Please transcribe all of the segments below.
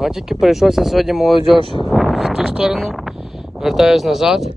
А тільки перейшовся сьогодні молодіж в ту сторону, вертаюсь назад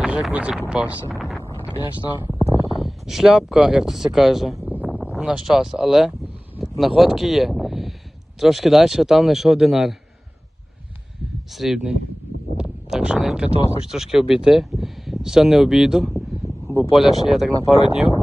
і вже гудзик попався. Звісно, шляпка, як то це каже, в наш час, але находки є. Трошки далі там знайшов динар срібний. Так що ненька того хочу трошки обійти. Все не обійду, бо поля ще є так на пару днів.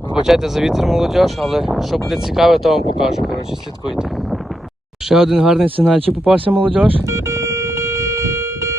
Вибачайте за вітер молодіж, але що буде цікаве, то вам покажу. Коротше, слідкуйте. Ще один гарний сигнальчик попався молодіж.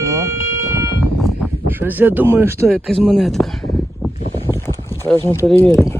Ну. Щось я думаю, що якась монетка. Зараз ми перевіримо.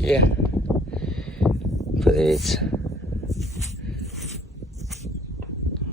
Є. Подивіться.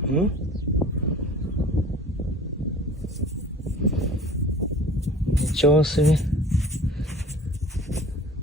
М? Нічого собі.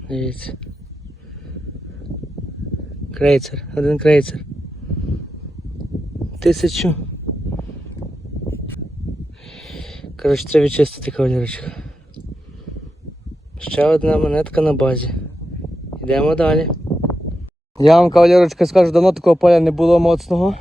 Дивіться. Крейцер, один крейцер. Тисячу. Коротше, треба відчистити кавалерочку. Ще одна монетка на базі. Йдемо далі. Я вам, кавалерочка, скажу, давно такого поля не було моцного.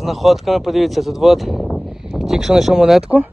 З находками, подивіться, тут от тільки що знайшов монетку.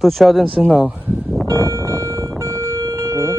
Тут ще один сигнал. М.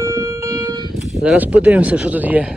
Зараз подивимося, що тут є.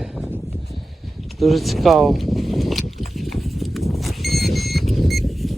Дуже цікаво.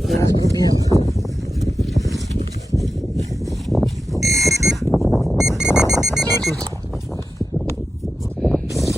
Зараз проб'ємо.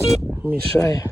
Тут мішає.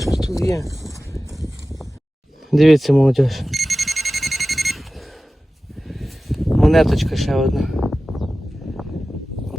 Що ж тут є? Дивіться, молодіж. Монеточка ще одна.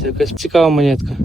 Це якась цікава монетка.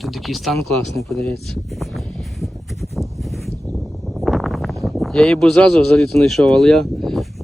Тут такий стан класний, подивіться. Я її б зразу взагалі то знайшов, але я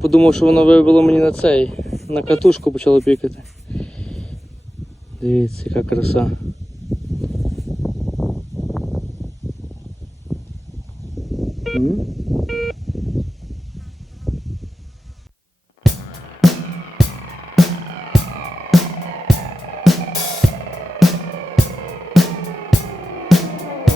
подумав, що воно вибило мені на цей, на катушку почало пікати. Дивіться, яка краса.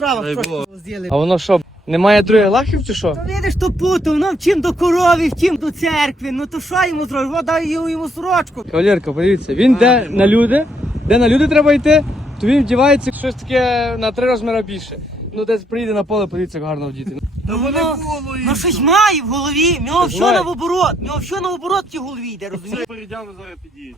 Справах Дай трошки розділи. А воно що, немає других лахів чи що? То видиш, то путав, ну втім до корови, втім до церкви. Ну то що йому зробиш? О, дай йому, йому сорочку. Кавалерка, подивіться, він де на люди, де на люди треба йти, то він вдівається щось таке на три розміри більше. Ну десь приїде на поле, подивіться, як гарно вдіти. Ну, воно, ну щось має в голові, в нього все має. наоборот, в нього все наоборот в тій голові йде, розумієш? Перейдемо зараз підійде.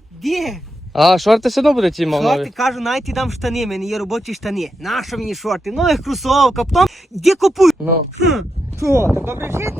Де? А шорти все одно ті мав Шорти, кажу, навіть ті дам штани, в мене є робочі штани. Нащо мені шорти? Ну їх кросовка, потім де купуй? Ну, Хм, що, так добре жити?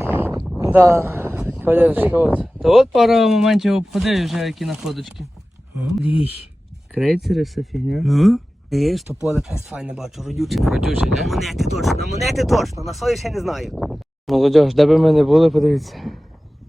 да, кавалерочка, от. Та от пара моментів обходив вже які находочки. Дивісь. Крейцери, вся фігня. Ну? Дивись, то поле фест файне бачу, родюче. Родючий, На не? монети точно, на монети точно, на сої ще не знаю. Молодіж, де би ми не були, подивіться.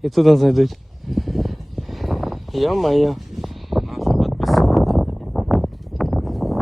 І тут нас знайдуть. Йо-моє.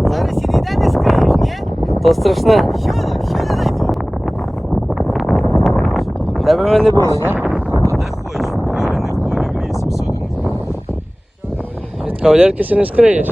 Зараз і ніде не скриєш, ні? То страшне. Що там, що не знайду? Де би ми не були, ні? А де хочеш, в полі, не в полі, в лісі, всюди не Від кавалерки си не скриєш.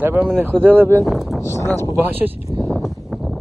Де би ми не ходили, блін, всі нас побачать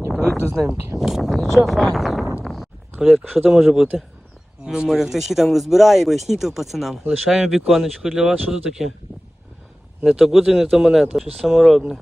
і прийдуть до знимки. Ну, Нічого, файно. Кавалерка, що це може бути? Ну, може, хтось ще там розбирає, поясніть то пацанам. Лишаємо віконечко для вас, що тут таке? Не то гудзи, не то монета, щось саморобне.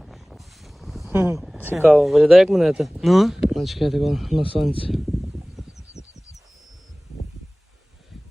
Хм, Цікаво, виглядає як монета. Ну? Ну, чекайте, вон на сонці.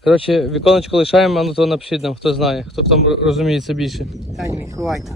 Коротше, віконечко лишаємо, а ну то напишіть нам, хто знає, хто там розуміється більше. Тань, мій.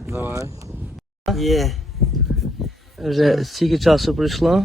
Давай. Є. Вже стільки часу пройшло.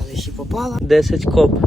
Але ще попала. 10 коп.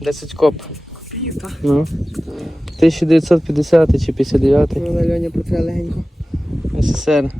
10 коп. Пів, так? Ну. 1950 чи 59 Ну, на Льоня протре легенько. СССР.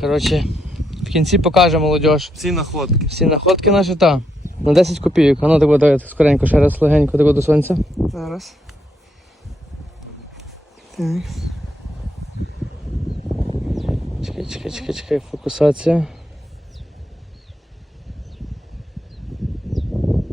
Коротше, в кінці покаже молодіж. Всі находки. Всі находки наші та. На 10 копійок. А ну так давай скоренько ще раз легенько так до сонця. Зараз. Так. Чекай, чекай, чекай, чекай, фокусація.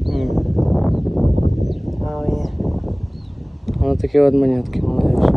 М, А, є. Воно такі от монетки, молодіж.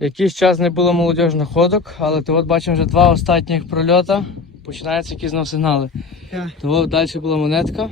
Якийсь час не було молодіж находок, але то от бачимо вже два останніх прольота. Починаються якісь знов сигнали. Так. То далі була монетка.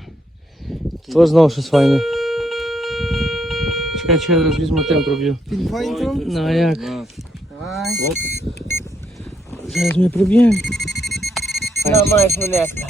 То знову щось файне. Чекай, чекай, зараз візьму тем проб'ю. Ну а як? Давай. Зараз ми проб'ємо. Маєш монетка.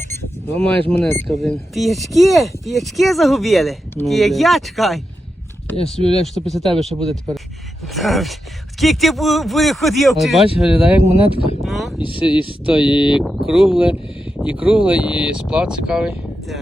Ну маєш монетка, блін. П'ячки, п'ячки загубили. Ну, як я, чекай. Я собі уявляю, що після тебе ще буде тепер. Скільки ти буде ходив? Але бачиш, виглядає як монетка. Ну, І, і, і кругле, і кругле, і сплав цікавий. так.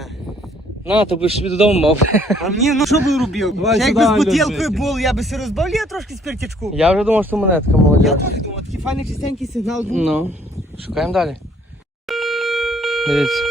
На, то би ж собі додому мав. А мені, ну що би робив? Давай якби з бутілкою було, я би се розбавляв трошки спиртячку. Я вже думав, що монетка Я молодя. теж думав, такий файний чистенький сигнал був. Ну, шукаємо далі. Дивіться.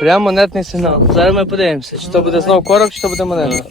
Прямо монетний сигнал. Зараз ми подивимося, чи то буде знову корок, чи то буде монетка. Я б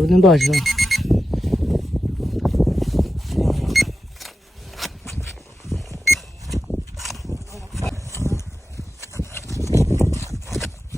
не бачив.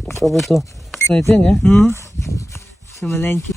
Попробуй то знайти, ні? Ну, це маленький.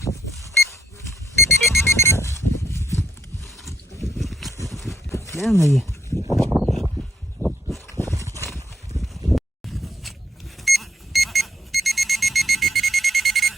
Де вона є?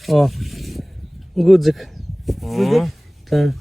О, гудзик. Гудзик? Так.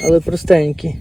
Але простенький.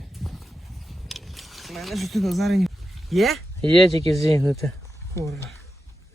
У мене ж тут зараз не... Є? Є тільки зігнути. Курва.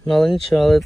Ну але нічого, але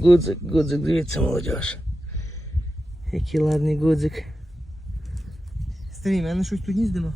гудзик, гудзик, дивіться, молодіж. Який ладний гудзик. Старий, мене щось тут їздимо.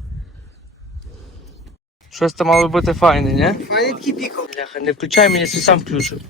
Щось там мало бути файне, ні? Файний такий піков. Бляха, не включай мені сам включу.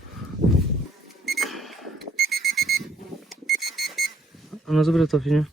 А ну забери то фіню.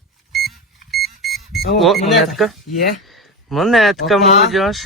О, монетка. Є. Монетка, Опа. молодіж.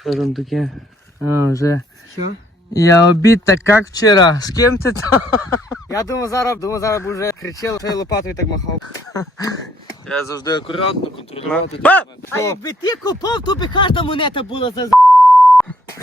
Що там таке? А, вже. Що? Я обід так як вчора. З ким ти там? Я думав зараз, думав зараз би вже кричав, що я лопатою так махав. Я завжди акуратно контролювати. А! А якби ти копав, то би кожна монета була за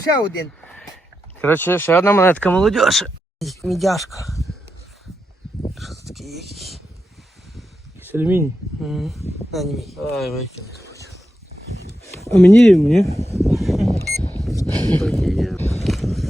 Ще один. Коротше, ще одна монетка молодіж. Мідяшка. Що це таке якийсь? Алюміній. Не мій. Ай, викинь. А мені рівно, ні?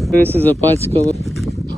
Криси запацькало.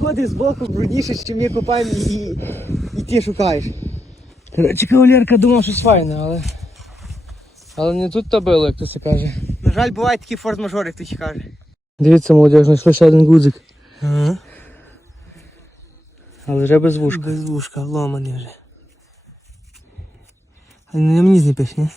Ходи збоку, брудніше, що ми копаємо і, і ти шукаєш. Коротше, кавалерка думав щось файне, але. Але не тут то було, як то це каже. На жаль, бувають такі форс-мажори, як хтось каже. Дивіться, молодіж, знайшли ще один гудзик. Ага. Але вже без вушка. Без вушка, ломаний вже. А на мені зніпиш, ні?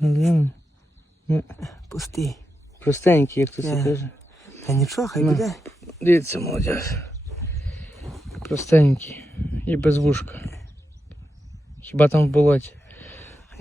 Ну, Пустий. Простенький, як то це Е. каже. Та нічого, хай Ну. буде. Дивіться, молодіж. Простенький. І без вушка. Хіба там в болоті.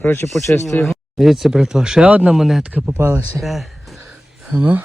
Коротше, почисти його. Дивіться, братва, ще одна монетка попалася. Та. А ну,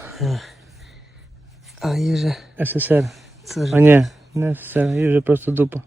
А їй вже СССР. це А ж ні, не СССР, їй вже просто дупа.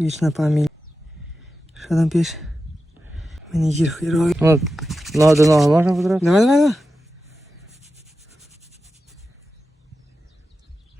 вічна пам'ять. Що там пише? Мені гір хуйровий. От, ногу до ногу можна потрапити? Давай, давай, давай.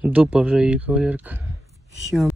Дупа вже її кавалерка. Що?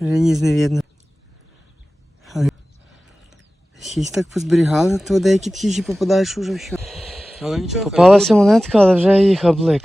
Вже ніс не видно. Але... Шість так позберігали, то деякі ще попадаєш уже в що. Але нічого. Попалася монетка, але вже їх облик.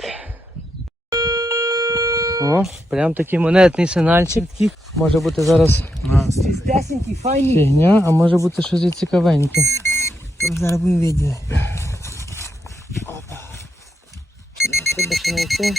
О, прям такий монетний сигнальчик. Може бути зараз фігня, а може бути щось і цікавеньке. Зараз будемо виділи. Тебе ще не йти.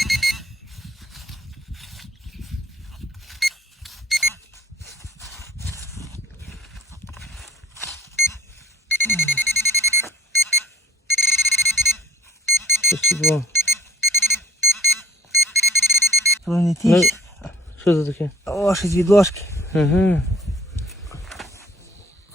Щось тут було. Не ті. Ну, що це таке? О, щось від ложки. Ага.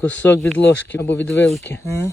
Кусок від ложки або від вилки. Ага.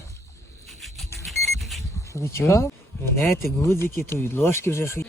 Вичухав? Монети, гудзики, то від ложки вже що.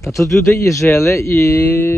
Та тут люди і жили, і,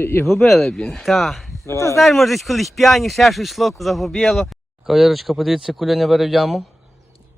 і губили, блін. Та. Давай. То знаєш, може, десь колись п'яні, ще щось йшло, загубило. Кавалерочка, подивіться, куляня бере в яму.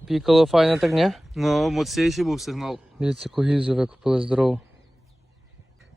Пікало файно, так ні? Ну, моцніший був сигнал. Дивіться, яку викупили здорову.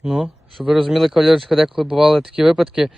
Ну, щоб ви розуміли, кавалерочка, деколи бували такі випадки,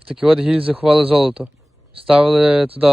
в такі от гільзи ховали золото. Ставили туди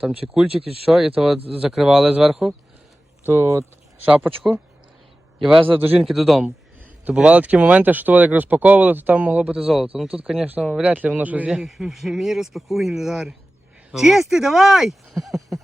там чи кульчики, чи що, і то от закривали зверху ту от шапочку і везли до жінки додому. То бували такі моменти, що то як розпаковували, то там могло бути золото. Ну тут, звісно, вряд ли воно щось є. Ми розпакуємо зараз. Чисти, давай!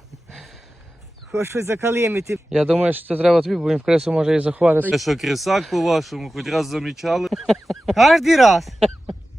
Хоч щось закалимити. Я думаю, що це треба тобі, бо він в крису може і заховати. Це що, крисак по-вашому, хоч раз замічали? Кожний раз.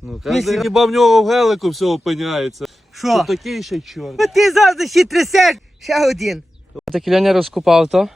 Ну, кожен хіба в нього в гелику все опиняється. Що? Тут такий ще чорт. Ну ти завжди ще трясеш. Ще один. Такий Леня розкупав то.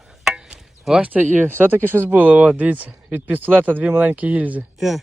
Бачите, і все-таки щось було. О, дивіться, від пістолета дві маленькі гільзи. Так.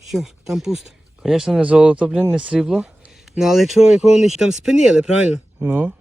Що, там пусто. Звісно, не золото, блін, не срібло. Ну але чого, якого вони ще там спинили, правильно? Ну,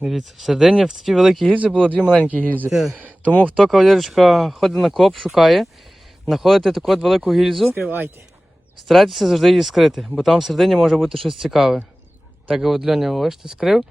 дивіться, всередині в цій великій гільзі було дві маленькі гільзи. Так. Тому хто кавалерочка ходить на коп, шукає, знаходите таку от велику гільзу, Скривайте. старайтеся завжди її скрити, бо там всередині може бути щось цікаве. Так от Льоня, бачите, скрив.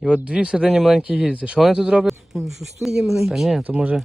І от дві всередині маленькі гільзи. Що вони тут роблять? Ну, Щось тут є Та ні, то може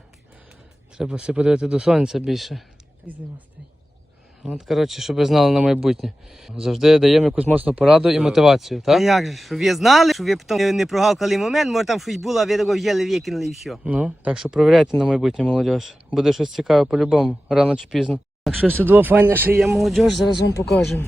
треба все подивити до сонця більше. От, коротше, щоб ви знали на майбутнє. Завжди даємо якусь моцну пораду і Так. мотивацію, А так? як же, щоб ви знали, щоб ви потім не прогавкали момент, може там щось було, а ви того взяли, викинули і все. Ну, так що провіряйте на майбутнє молодіж. Буде щось цікаве по-любому, рано чи пізно. Так що сюди файне ще є молодіж, зараз вам покажемо.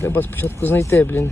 Треба спочатку знайти, блін.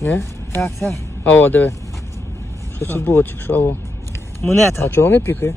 Не? Так, так. А о, диви. Що тут було, чи що? Монета. А чого не пікає?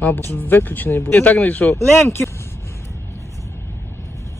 А, виключений був. Я так знайшов. Лемки.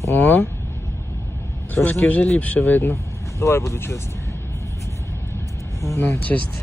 О. Трошки вже ліпше видно. Давай буду чесно. Ну, честь.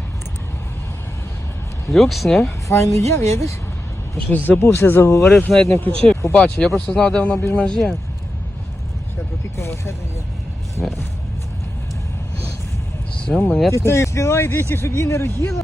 Люкс, ні? Файно є, видиш? Я Щось забувся, заговорив, навіть не включив. Побачив, я просто знав, де воно більш-менш є. Ще попікаємо, ще там є. Все, Ти монетки. тою сліною дивишся, щоб її не роділо?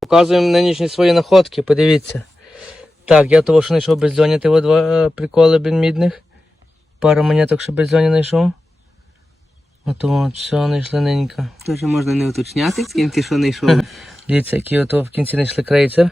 Показуємо нинішні свої находки, подивіться. Так, я того, що знайшов без зоні, ти два е, приколи блін, мідних. Пару монеток, що без зоні знайшов. Ото от, все, знайшли ненька. Тоже можна не уточняти, з ким ти що знайшов. Дивіться, які ото в кінці знайшли крейцер.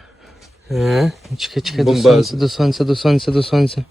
Ага. Чекай, чекай, до сонця, до сонця, до сонця, до сонця.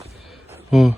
О.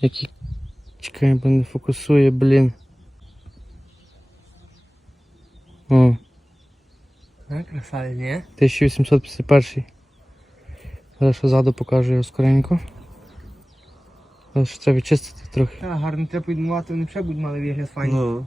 Які. Чекай, бо не фокусує, блін. О, А, красавець, ні? 1851. Зараз ззаду покажу його скоренько. Зараз ще треба відчистити трохи. Так, гарно треба підмувати, вони ще будуть мали вигляд файний. Ну.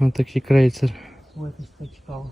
Ось такий крейцер. Ой, це цікаво.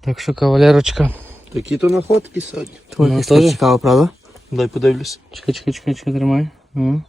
Так що, кавалерочка. Такі то находки сьогодні. Ну, теж. цікаво, правда? Дай подивлюся. Чекай, чекай, чекай, чекай, тримай. О.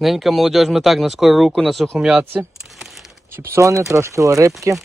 Ненька молодіж, ми так на скору руку на сухом'ятці. Чіпсони, трошки о, рибки.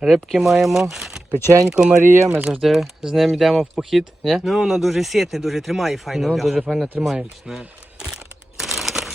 Рибки маємо. Печенько Марія, ми завжди з ним йдемо в похід. Ні? Ну, воно дуже ситне, дуже тримає файно. Ну, бляха. дуже файно тримає. Смачне.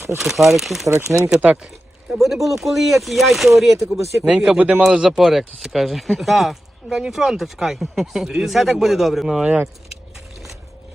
Це сухарики. Коротше, ненька так. Та буде було коли як і яйця варити, бо все Ненька буде мали запор, як то це каже. Так. Та нічого, не чекай. Все так буде добре. Ну а як?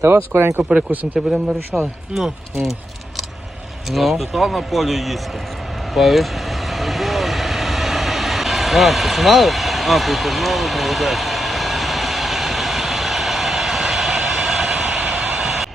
Та вас скоренько перекусимо, ти будемо вирушали. Ну. М. Ну, То то на полі їсти. повіш. А, починали? А, попогнали, молодець.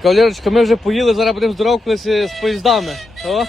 Кавалерочка, ми вже поїли, зараз будемо здоровкалися з поїздами. О?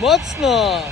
Моцно!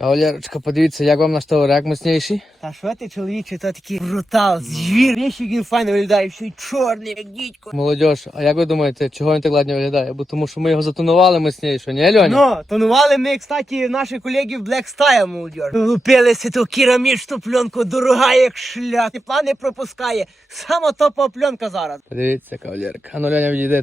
Кавалерочка, подивіться, як вам наш товарек мощніший. Та що ти, чоловіче, то такий брутал, звір. Вещі він файно виглядає, все й чорний, як дідько. Молодіж, а як ви думаєте, чого він так ладно виглядає? Бо тому що ми його затонували мощніше, ні, Льоня? Ну, тонували ми, кстати, наші колеги в Black Style, молодіж. Лупилися то керамічну пленку, дорога як шлях. Тепла не пропускає. Сама топова пленка зараз. Подивіться, кавалерка. А ну Льоня відійде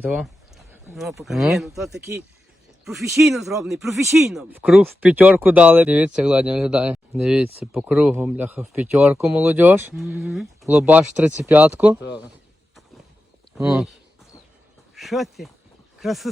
того. Ну, покажи, Ну. ну то такий професійно зроблений, професійно. В круг в п'ятерку дали. Дивіться, як ладно виглядає. Дивіться, по кругу, бляха, в п'ятерку, молодіж. Лобаш 35-ку. О. Що ти?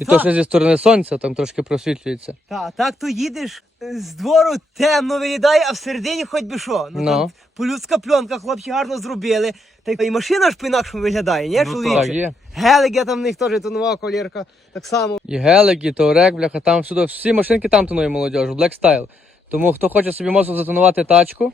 І то, що зі сторони сонця, там трошки просвітлюється. Та, так то їдеш е, з двору темно виглядає, а всередині хоч би що. Ну, Ну. там полюдська пленка, хлопці гарно зробили. Та й і машина ж по-інакшому виглядає, ні, Ну, чоловіче? Так, є. Гелик я там в них теж тонував колірка, так само. І гелик, і Таурек, бляха, там всюди, всі машинки там тонує молодіж, Style. Тому хто хоче собі мозок затонувати тачку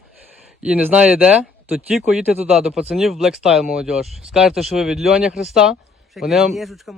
і не знає де, то тільки їдьте туди, до пацанів в Black Style молодіж. Скажете, що ви від Льоні Христа, вони вам книжечка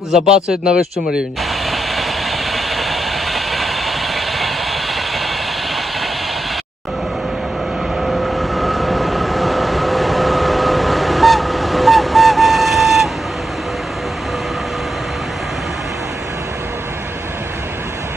на вищому рівні.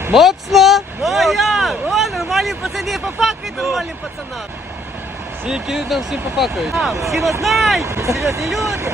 Моцно! Ну а я! О, нормальні пацани, попакай нормальним пацанам. Всі які нам всі попакають. А, всі вас знають, серйозні люди.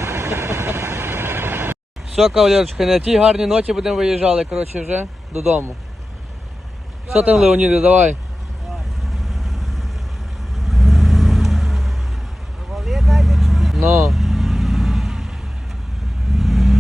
Все, кавалерочка, на тій гарній ноті будемо виїжджали, коротше, вже додому. Що там, Леоніде, давай. Ну.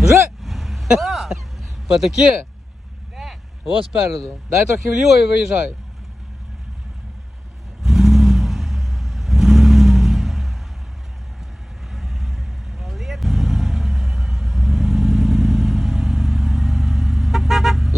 Вже! О, Патаки! де? Ось спереду. Дай трохи вліво і виїжджай.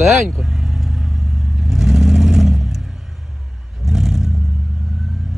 Легенько.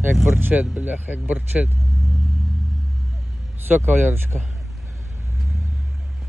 Як борчить, бляха, як борчить. Все, кавалерочка.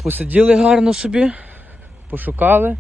Посиділи гарно собі, пошукали,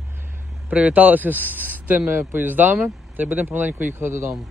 привіталися з, тими поїздами та й будемо помаленьку їхати додому.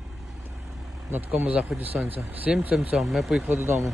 На такому заході сонця. Всім цьом цьом, ми поїхали додому.